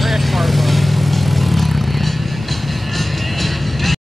crash car.